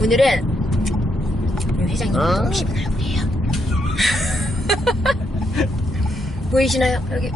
오늘은 우리 회장님 똥 씹은 얼굴이에요. 보이시나요? 여기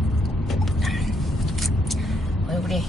얼굴이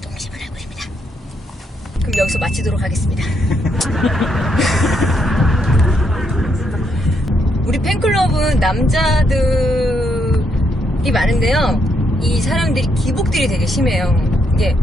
똥 씹은 얼굴입니다. 그럼 여기서 마치도록 하겠습니다. 우리 팬클럽은 남자들이 많은데요. 이 사람들이 기복들이 되게 심해요. 이게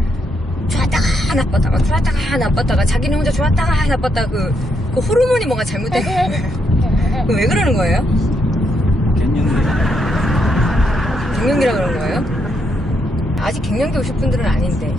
좋았다가 나빴다가 좋았다가 나빴다가 자기는 혼자 좋았다가 나빴다가 그, 그 호르몬이 뭔가 잘못된 그왜 그러는 거예요? 갱년기라 그런 거예요? 아직 갱년기 오실 분들은 아닌데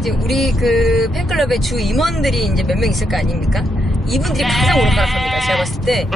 이제 우리 그 팬클럽의 주 임원들이 이제 몇 명 있을 거 아닙니까? 이분들이 가장 오락가락합니다. 제가 봤을 때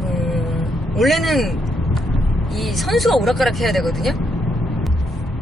음, 원래는 이 선수가 오락가락 해야 되거든요.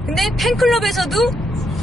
근데 팬클럽에서도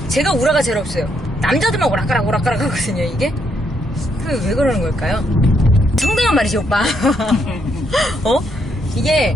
제가 우라가 제일 없어요. 남자들만 오락가락 오락가락 하거든요. 이게 그 왜 그러는 걸까요? 성당한 말이지 오빠. 어? 이게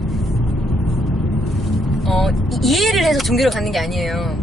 어, 이- 이해를 해서 종교를 갖는 게 아니에요.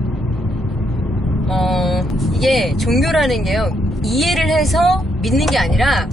어, 이게 종교라는 게요, 이해를 해서 믿는 게 아니라,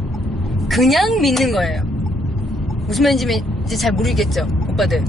그냥 믿는 거예요. 무슨 말인지 잘 모르겠죠, 오빠들.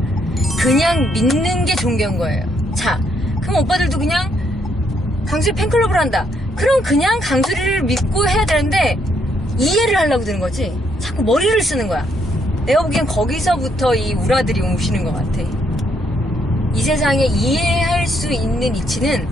그냥 믿는 게 종교인 거예요. 자, 그럼 오빠들도 그냥 강수리 팬클럽을 한다. 그럼 그냥 강수리를 믿고 해야 되는데, 이해를 하려고 드는 거지. 자꾸 머리를 쓰는 거야. 내가 보기엔 거기서부터 이 우라들이 오시는 것 같아. 이 세상에 이해할 수 있는 이치는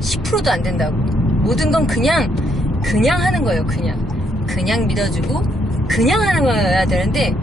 10%도 안 된다고. 모든 건 그냥, 그냥 하는 거예요, 그냥. 그냥 믿어주고, 그냥 하는 거여야 되는데,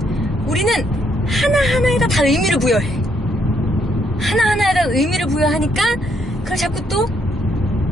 우리는 하나하나에다 다 의미를 부여해. 하나하나에다 의미를 부여하니까, 그걸 자꾸 또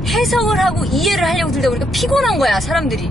해석을 하고 이해를 하려고 들다 보니까 피곤한 거야, 사람들이.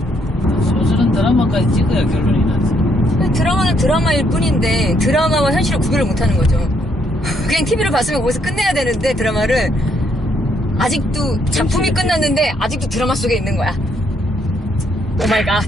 소설은 드라마까지 찍어야 결론이 나지. 드라마는 드라마일 뿐인데, 드라마와 현실을 구별을 못 하는 거죠. 그냥 TV를 봤으면 거기서 끝내야 되는데, 드라마를. 아직도 작품이 끝났는데 아직도 드라마 속에 있는 거야. 오마이갓.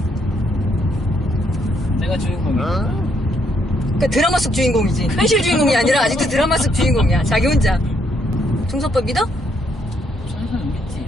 내가 주인공이야. 그러니까 드라마 속 주인공이지. 현실 주인공이 아니라 아직도 드라마 속 주인공이야. 자기 혼자. 종소법 믿어? 천사는 믿지.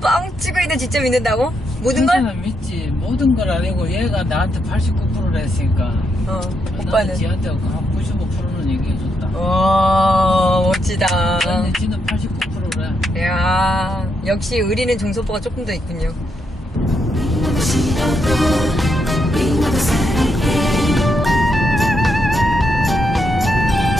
뻥 치고 있는 진짜 믿는다고? 모든 걸? 천사는 믿지. 모든 걸 아니고 얘가 나한테 89%를 했으니까. 어, 오빠는. 지한테 한 95%는 얘기해줬다. 와, 멋지다. 근데 지는 89%래. 야 역시 의리는 종소법가 조금 더 있군요.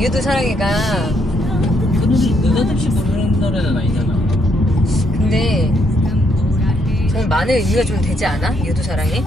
그 노래 느닷없이 부르는 노래는 아니잖아. 근데, 정말 많은 의미가 좀 되지 않아? 미우도 사랑해?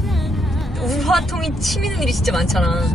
우화통이 치미는 일이 진짜 많잖아.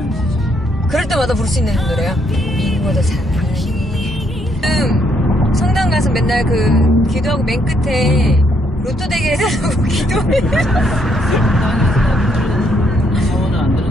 그럴 때마다 부를 수 있는 노래야. 미워도 사랑해. 지금 성당 가서 맨날 그 기도하고 맨 끝에 로또 되게 해달라고 기도해.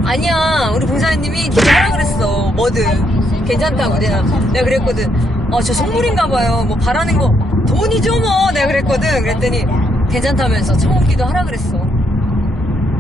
아니야, 우리 봉사님이 기도하라 그랬어. 뭐든. 괜찮다고 내가. 내가 그랬거든. 어, 저 선물인가 봐요. 뭐 바라는 거 돈이죠 뭐. 내가 그랬거든. 그랬더니 괜찮다면서 청혼기도 하라 그랬어.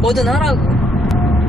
뭐든 하라고.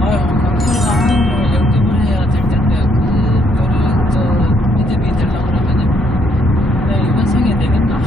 아유, 하는 걸 영접을 해야 될 텐데, 그거를 저 믿음이 되려고 그러면은, 내가 이번 생에 되겠나?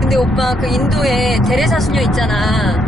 근데 오빠 그 인도에 데레사 수녀 있잖아.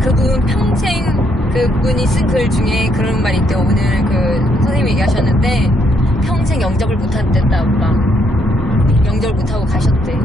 그분 평생 그분이 쓴 글 중에 그런 말이 있대. 오늘 그 선생님이 얘기하셨는데 평생 영접을 못한댔다 오빠. 영접을 못하고 가셨대.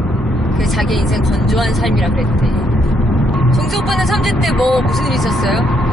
그 자기 인생 건조한 삶이라 그랬대. 정수 오빠는 3대 때뭐 무슨 일 있었어요?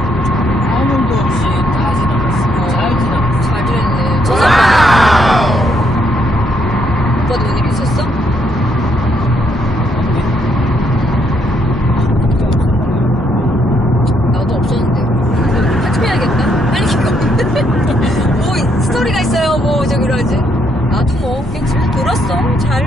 나도 뭐 괜찮게 놀았어. 잘.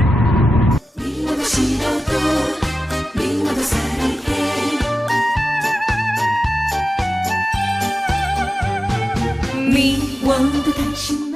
미워도 싫어도 미워도 사랑해. 미워도 당신